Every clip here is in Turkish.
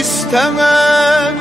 istemem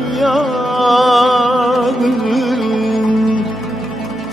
dünyanın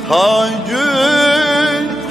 tacı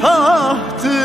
tahtını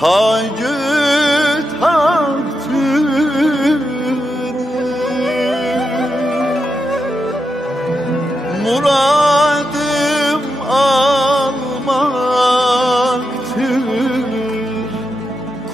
tacı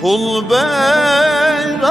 kul beratını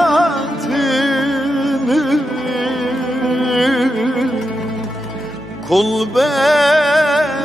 kul beratını.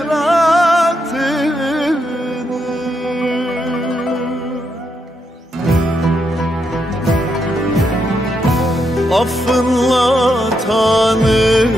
Affınla tanıdım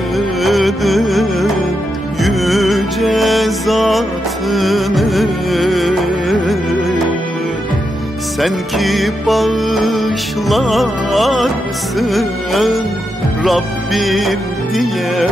yüce zatını sen ki bağışlarsın Rabbim diye.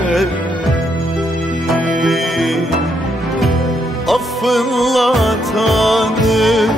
Affınla tanıdım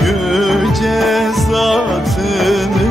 yüce zatını.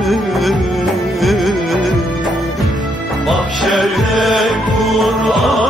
Mahşerde Kur'an'la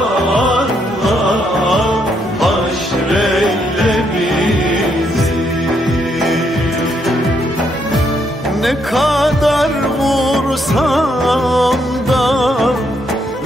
Ne kadar vursam da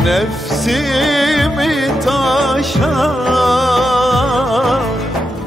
nefsimi taşa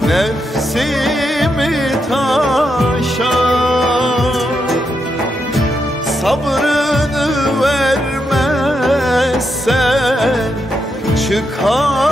Nefsimi taşa. Sabrını vermezsen çıkar